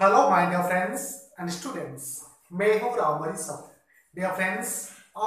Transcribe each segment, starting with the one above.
Hello my dear friends and students मैं हूँ रामरी सब डियर फ्रेंड्स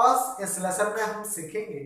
आज इस लेसन में हम सीखेंगे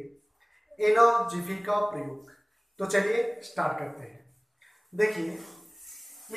एनर्जी का प्रयोग। तो चलिए स्टार्ट करते हैं। देखिए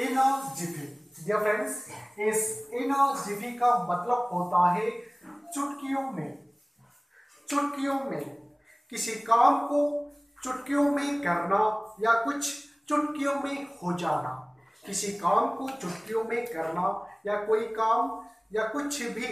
एनर्जी डियर फ्रेंड्स इस एनर्जी का मतलब होता है चुटकियों में। चुटकियों में। किसी काम को चुटकियों में करना या कुछ चुटकियों में हो जाना। किसी काम को चुटकियों में करना या कोई काम या कुछ भी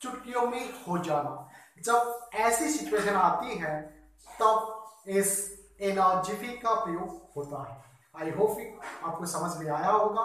चुटकियों में हो जाना। जब ऐसी सिचुएशन आती है, तब इस एनर्जी का प्रयोग होता है। आई होप आपको समझ में आया होगा।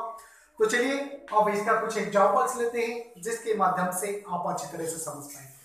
तो चलिए, अब इसका कुछ एग्जांपल्स लेते हैं, जिसके माध्यम से आप अच्छी तरह से समझ पाएँगे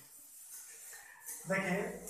देखिए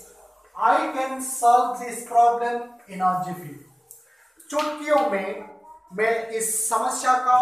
I can solve this problem in jiffy चुटकियों में मैं इस समस्या का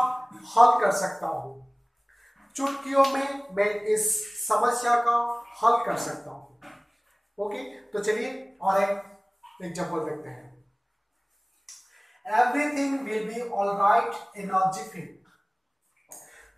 हल कर सकता हूँ। चुटकियों में मैं इस समस्या का हल कर सकता हूँ। ओके तो चलिए और एक एग्ज़ाम्पल देखते हैं। Everything will be all right in jiffy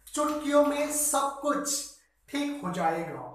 चुटकियों में सब कुछ ठीक हो जाएगा।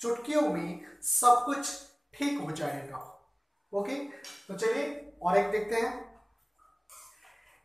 चुटकियों में सब कुछ ठीक हो जाएगा। ओके तो चलिए और एक देखते हैं।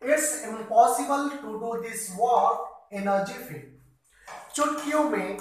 It's impossible to do this work energy free चुटकियों में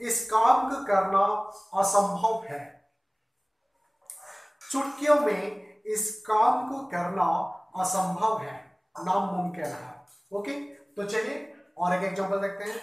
इस काम को करना असंभव है। चुटकियों में इस काम को करना असंभव है, नामुमकिन है। ओके तो चलिए और एक एग्जांपल देखते हैं।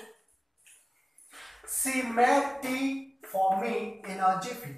She made tea for me in a jiffy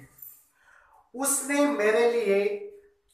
उसने मेरे लिए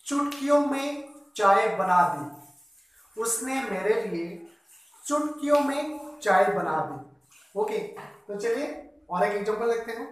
चुटकियों में चाय बना दी। उसने मेरे लिए चुटकियों में चाय बना दी। ओके तो चलिए और एक एग्ज़ाम्पल देखते हैं।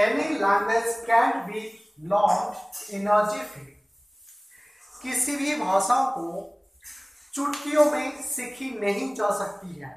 Any language can be launch in किसी भी भाषा को चुटकियों में सीखी नहीं जा सकती है।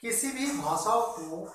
किसी भी भाषा को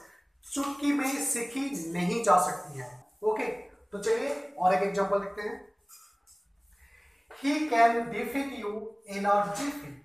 चुटकी में सीखी नहीं जा सकती है। ओके तो चलिए और एक एग्ज़ाम्पल देखते हैं। He can defeat you in a jiffy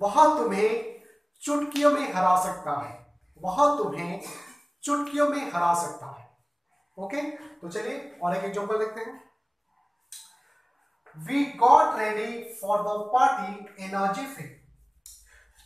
वह तुम्हें चुटकियों में हरा सकता है। वह तुम्हें चुटकियों में हरा सकता है। ओके तो चलिए और एक एग्जांपल देखते हैं। We got ready for the party in a jiffy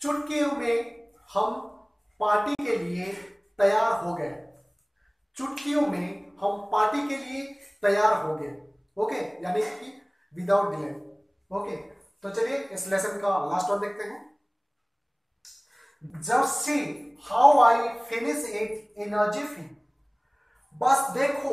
चुटकियों में हम पार्टी के लिए तैयार हो गए। चुटकियों में हम पार्टी के लिए तैयार हो गए। ओके यानी कि विदाउट डिले ओके तो चलिए इस लेसन का लास्ट वन देखते हैं। Just see how I finish it in a बस देखो,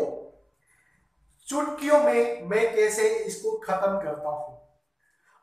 चुटकियों में मैं कैसे इसको खत्म करता हूँ।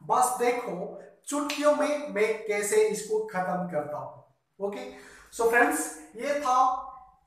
बस देखो, चुटकियों में मैं कैसे इसको खत्म करता हूँ। ओके सो फ्रेंड्स ये था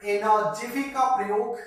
एनर्जी का प्रयोग।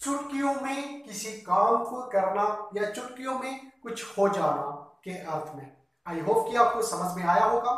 चुटकियों में किसी काम को करना या चुटकियों में कुछ हो जाना के अर्थ में। आई होप कि आपको समझ में आया होगा।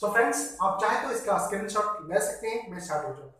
सो so फ्रेंड्स आप चाहे तो इसका स्क्रीनशॉट ले सकते हैं, मैं स्टार्ट हो हूँ।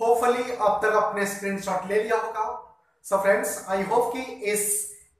होपफुली अब तक अपने स्क्रीनशॉट ले लिया होगा। सो फ्रेंड्स आई होप कि इस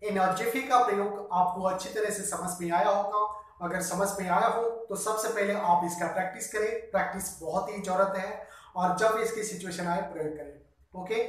एनर्जी का प्रयोग आपको अच्छी तरह से समझ में आया होगा। अगर समझ में आया हो तो सबसे पहले आप इसका प्रैक्टिस करें। प्रैक्टिस बहुत ही ज़रूरत है और जब इसकी सिचुएशन आए, प्रयोग करें। Okay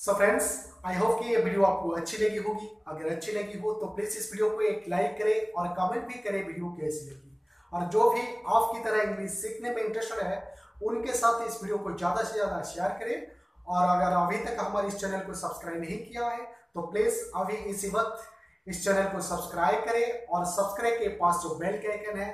so friends I hope कि ये वीडियो आपको अच्छी लगी होगी। अगर अच्छी लगी हो तो प्लीज़ इस वीडियो को एक लाइक करें और कमेंट भी करें वीडियो कैसी लगी। और जो भी आपकी तरह इंग्लिश सीखने में इंटरेस्टेड है, उनके साथ इस वीडियो को ज़्यादा से ज़्यादा शेयर करें। और अगर अभी तक हमारे इस चैनल को सब्सक्राइब नहीं किया है तो प्लीज़ अभी इसी वक्त इस चैनल को सब्सक्राइब करें और सब्सक्राइब के पास जो बेल के आइकन है,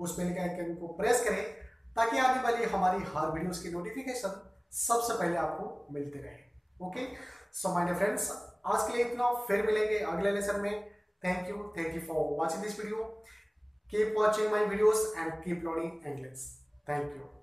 उस बेल के आइकन को प्रेस करें, ताकि आने वाली हमारी हर वीडियोस की नोटिफिकेशन सबसे पहले आपको मिलते रहे। ओके सो माय फ्रेंड्स आज के लिए इतना। फिर मिलेंगे अगले लेसन में। Thank you thank you for watching this video keep watching my videos and keep learning English thank you